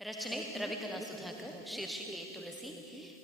ರಚನೆ ರವಿಕಲಾ ಸುಧಾಕರ್ ಶೀರ್ಷಿಕೆ ತುಳಸಿ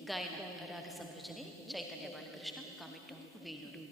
ಗಾಯನ ರಾಗ ಸಂಯೋಜನೆ ಚೈತನ್ಯ ಬಾಲಕೃಷ್ಣ ಕಾಮೆಟ್ಟು ವೇಣೂರು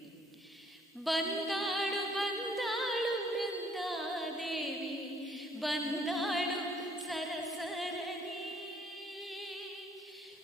ಬಂದಾಳು ಬಂದಾಳು ವೃಂದಾದೇವಿ ಬಂದಾಳು ಸರಸರನೆ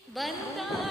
ಬಂದಾಳು ಬಂದಾಳು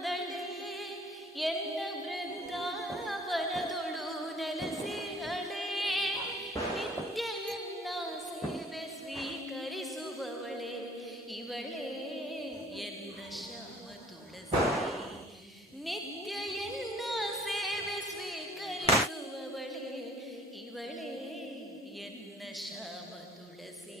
ಶ್ಯಾಮ ತುಳಸಿ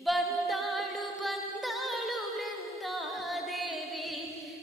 ಬಂದಾಳು ಬಂದಾಳು ವೃಂದಾದೇವಿ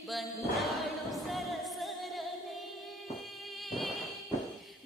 ಬಂದಾಳು ಸರಸರನೆ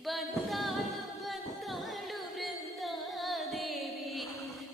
ಬಂದಾಳು ಬಂದಾಳು ವೃಂದಾದೇವಿ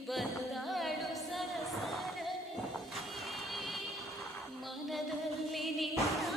ಬಂದಾಳು ಸರಸರನೆ ಮನದಲ್ಲಿ ನಿನ್ನ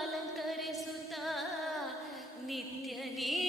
ಅಲಂಕರಿಸುತ್ತಾ ನಿತ್ಯ ನೀರೆರೆದು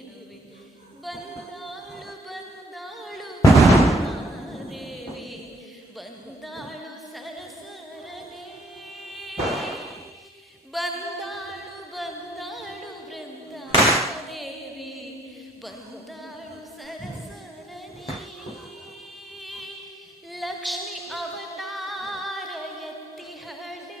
ಅವತಾರ ಎತ್ತಿಹಳೆ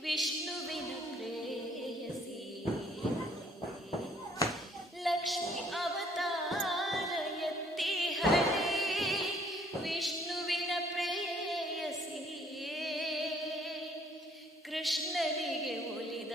ವಿಷ್ಣುವಿನ ಪ್ರೇಯಸಿ. ಲಕ್ಷ್ಮಿ ಅವತಾರ ಎತ್ತಿಹಳೆ ವಿಷ್ಣುವಿನ ಪ್ರೇಯಸಿ. ಕೃಷ್ಣನಿಗೆ ಒಲಿದ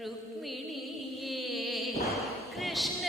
ರುಕ್ಮಿಣಿಯೇ ಕೃಷ್ಣನಿಗೆ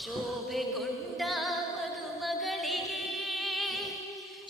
ಶೋಭೆಗೊಂಡ ಮದುಮಗಳಿಗೆ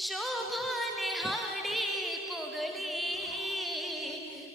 ಶೋಭಾನೆ ಹಾಡಿ ಪೊಗಳಿ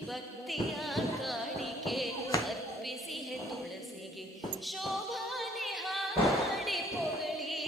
ಭಕ್ತಿಯ ಕಾಣಿಕೆ ಅರ್ಪಿಸಿಹೆ ತುಳಸಿಗೆ ಶೋಭಾನೆ ಹಾಡಿ ಪೊಗಳಿ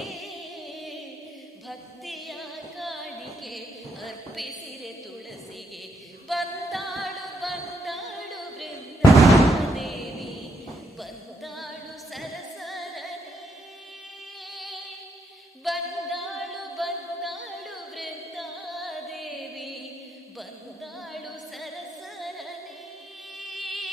ಭಕ್ತಿಯ ಕಾಣಿಕೆ ಅರ್ಪಿಸಿರೆ ತುಳಸಿಗೆ ಬಂದಾಳು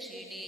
ಕ್ಷೀಣಿ